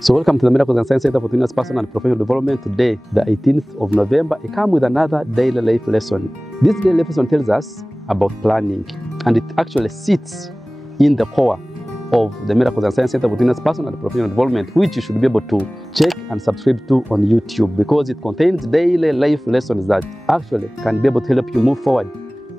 So welcome to the Miracles and Science Center for Continuous Personal and Professional Development. Today, the 18th of November, I come with another daily life lesson. This daily life lesson tells us about planning, and it actually sits in the core of the Miracles and Science Center for Continuous Personal and Professional Development, which you should be able to check and subscribe to on YouTube because it contains daily life lessons that actually can be able to help you move forward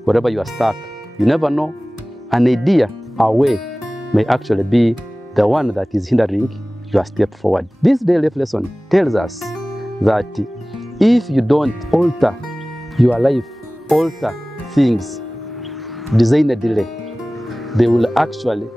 wherever you are stuck. You never know, an idea a way may actually be the one that is hindering your step forward. This daily lesson tells us that if you don't alter your life, alter things design a delay, they will actually,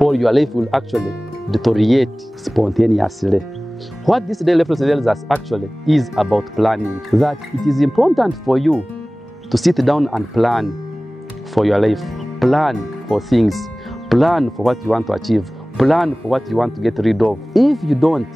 or your life will actually deteriorate spontaneously. What this daily lesson tells us actually is about planning, that it is important for you to sit down and plan for your life, plan for things, plan for what you want to achieve, plan for what you want to get rid of. If you don't,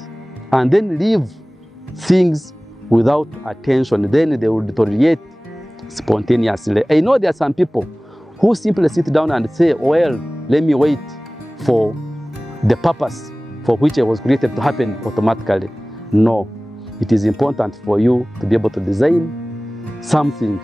and then leave things without attention, then they will deteriorate spontaneously. I know there are some people who simply sit down and say, well, let me wait for the purpose for which I was created to happen automatically. No, it is important for you to be able to design something.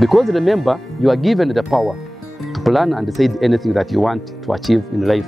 Because remember, you are given the power to plan and decide anything that you want to achieve in life.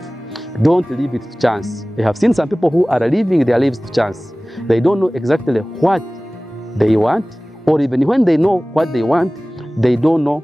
Don't leave it to chance. I have seen some people who are living their lives to chance. They don't know exactly what they want, or even when they know what they want, they don't know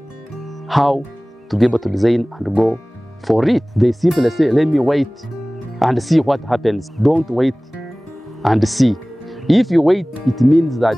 how to be able to design and go for it. They simply say, let me wait and see what happens. Don't wait and see. If you wait, it means that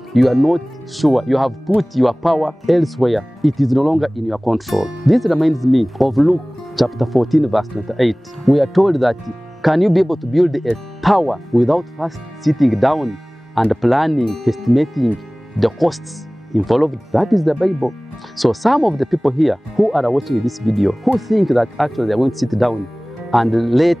you are not sure. You have put your power elsewhere. It is no longer in your control. This reminds me of Luke chapter 14, verse 28. We are told that can you be able to build a tower without first sitting down and planning, estimating the costs involved? That is the Bible. So some of the people here who are watching this video, who think that actually they won't sit down and let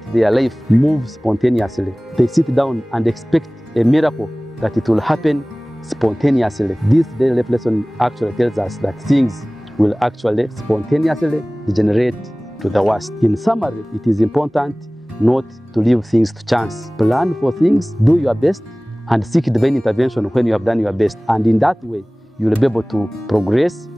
their life move spontaneously, they sit down and expect a miracle that it will happen spontaneously. This daily lesson actually tells us that things will actually spontaneously degenerate to the worst. In summary, it is important not to leave things to chance. Plan for things, do your best, and seek divine intervention when you have done your best. And in that way, you will be able to progress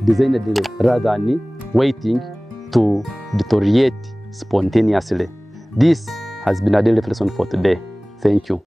designedly rather than waiting to deteriorate spontaneously. This has been a daily lesson for today. Thank you.